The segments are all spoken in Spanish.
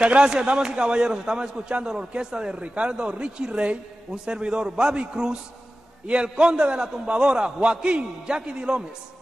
Muchas gracias, damas y caballeros. Estamos escuchando la orquesta de Ricardo Richie Rey, un servidor Babi Cruz y el conde de la tumbadora Joaquín Jackie Di Lómez.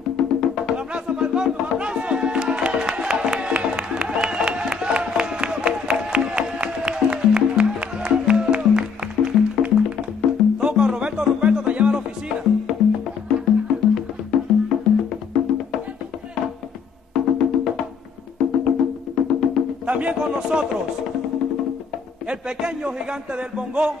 Gigante del bongo,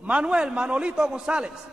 Manuel Manolito González.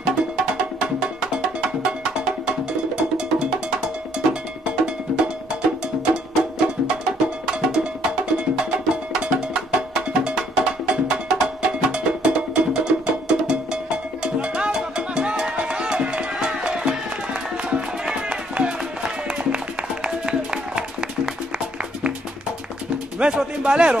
Nuestro timbalero,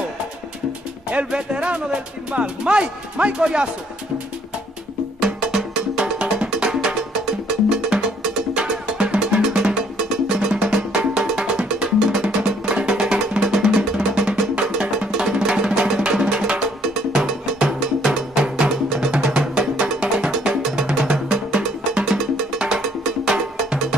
el veterano del timbal, Mike, Mike Collazo.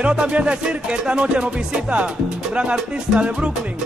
Quiero también decir que esta noche nos visita un gran artista de Brooklyn,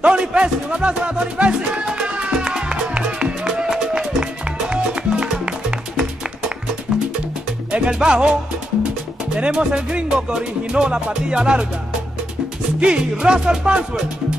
Tony Pesci. Un aplauso para Tony Pesci. En el bajo tenemos el gringo que originó la patilla larga, Ski Russell Pansworth.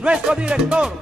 Nuestro director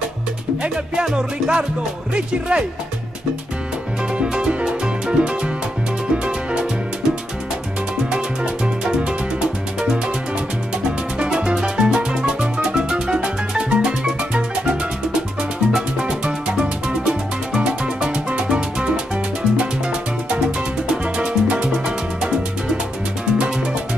en el piano Ricardo Richie Rey.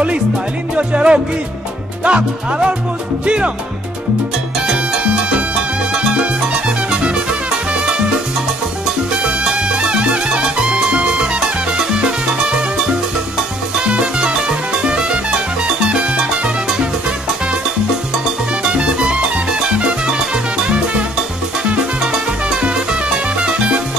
El indio Cherokee, Doc Adolphus Chino.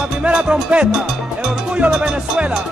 Nuestra primera trompeta, el orgullo de Venezuela,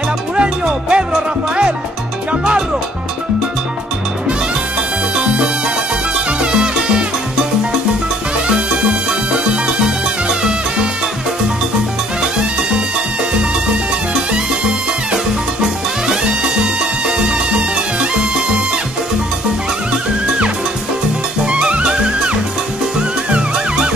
el apureño Pedro Rafael Chaparro.